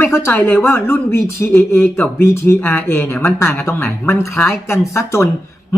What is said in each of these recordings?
ไม่เข้าใจเลยว่ารุ่น VTAA กับ VTRA เนี่ยมันต่างกันตรงไหน มันคล้ายกันซะจน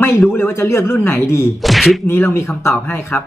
ไม่รู้เลยว่าจะเลือกรุ่นไหนดี คลิปนี้เรามีคำตอบให้ครับ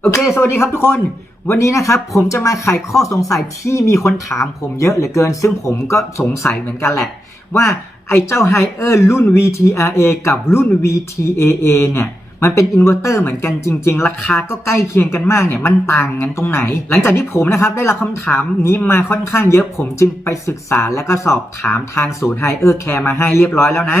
เค สวัสดีครับทุกคน วันนี้นะครับผมจะมาไขข้อสงสัยที่มีคนถามผมเยอะเหลือเกิน ซึ่งผมก็สงสัยเหมือนกันแหละ ว่าไอ้เจ้าไฮเออร์รุ่น VTRA กับรุ่น VTAA เนี่ย มันเป็นอินเวอร์เตอร์เหมือนกันจริง ๆ ราคาก็ใกล้เคียงกันมากเนี่ยมันต่างกันตรงไหน หลังจากที่ผมนะครับได้รับคำถามนี้มาค่อนข้างเยอะผมจึงไปศึกษาแล้วก็สอบถามทางศูนย์ไฮเออร์แคร์มาให้เรียบร้อยแล้วนะ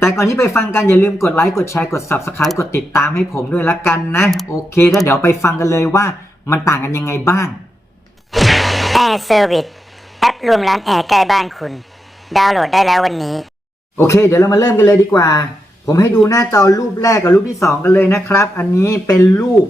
แต่ก่อนที่ไปฟังกันอย่าลืมกดไลค์กดแชร์กด Subscribe กดติดตามให้ผมด้วยละกันนะ โอเคแล้วเดี๋ยวไปฟังกันเลยว่ามันต่างกันยังไงบ้าง Air Service แอปรวมร้านแอร์ใกล้บ้านคุณ ดาวน์โหลดได้แล้ววันนี้ โอเค เดี๋ยวเรามาเริ่มกันเลยดีกว่า ผมให้ดูหน้าจอรูปแรกกับรูปที่ 2 กันเลยนะครับ อันนี้เป็นรูป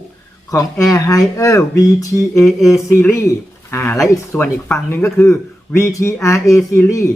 ของ Air Hire VTAA Series อ่าและอีกส่วนอีกฝั่งหนึ่งก็คือ VTRA Series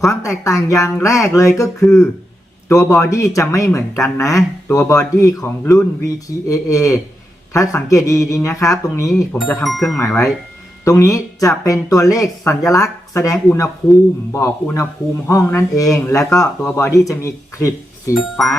ความแตกต่างอย่างแรกเลยก็คือ ตัวบอดี้จะไม่เหมือนกันนะ ตัวบอดี้ของรุ่น VTAA ถ้าสังเกตดีๆนะครับ ตรงนี้ผมจะทำเครื่องหมายไว้ ตรงนี้จะเป็นตัวเลขสัญลักษณ์ แสดงอุณหภูมิ บอกอุณหภูมิห้องนั่นเอง แล้วก็ตัวบอดี้จะมีคลิป สีฟ้า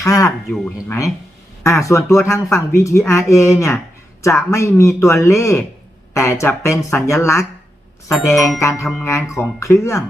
คาดอยู่เห็นไหมอ่าส่วนตัวทางฝั่ง VTRA เนี่ยจะไม่มีตัวเลข แต่จะเป็นสัญลักษณ์แสดงการทำงานของเครื่อง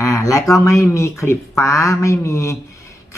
อ่าและก็ไม่มีคลิปฟ้าไม่มี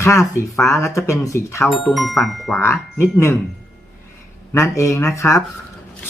ค่าสีฟ้าแล้วจะเป็นสีเทาตรงฝั่งขวานิดหนึ่ง นั่นเองนะครับ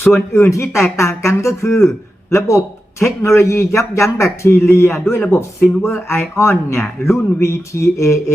ส่วนอื่นที่แตกต่างกันก็คือ ระบบ เทคโนโลยียับยั้งแบคทีเรีย ด้วยระบบ Silver Ion เนี่ย รุ่น VTAA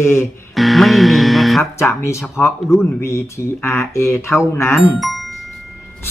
ไม่มีนะครับ จะมีเฉพาะรุ่น VTRA เท่านั้น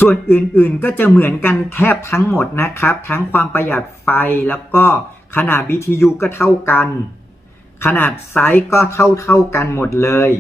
ส่วนอื่นๆก็จะเหมือนกันแทบทั้งหมดนะครับ ทั้งความประหยัดไฟแล้วก็ขนาด BTU ก็เท่ากัน ขนาดไซส์ก็เท่าเท่าๆกันหมดเลย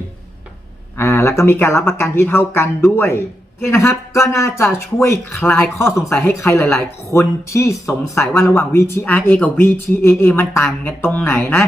อ่าแล้วก็มีการรับประกันที่เท่ากันด้วย โอเคนะครับ ก็น่าจะช่วยคลายข้อสงสัยให้ใครหลาย ๆ คนที่สงสัยว่าระหว่าง VTRA กับ VTAA มันต่างกันตรงไหนนะ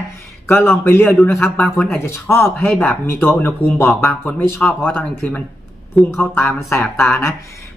ก็ลองไปเลือกดูนะครับ บางคนอาจจะชอบให้แบบมีตัวอุณหภูมิบอก บางคนไม่ชอบเพราะว่าตอนกลางคืนมันพุ่งเข้าตา มันแสบตานะ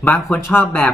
บางคนชอบแบบ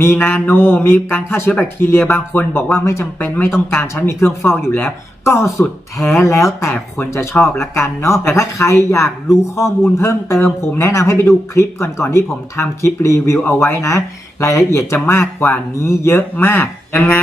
มีนาโน มีการฆ่าเชื้อแบคทีเรีย บางคนบอกว่าไม่จำเป็นไม่ต้องการฉันมีเครื่องฟอกอยู่แล้ว ก็สุดแท้แล้วแต่คนจะชอบละกันเนาะแต่ถ้าใครอยากรู้ข้อมูลเพิ่มเติม ผมแนะนำให้ไปดูคลิปก่อนๆที่ผมทำคลิปรีวิวเอาไว้นะ รายละเอียดจะมากกว่านี้เยอะมาก ยังไง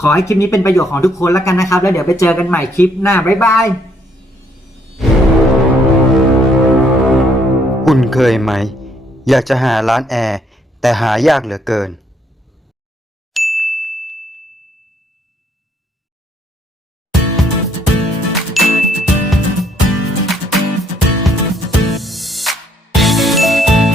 ขอให้คลิปนี้เป็นประโยชน์ของทุกคนละกันนะครับ แล้วเดี๋ยวไปเจอกันใหม่คลิปหน้าบ๊ายบาย คุณเคยไหม อยากจะหาร้านแอร์ แต่หายากเหลือเกิน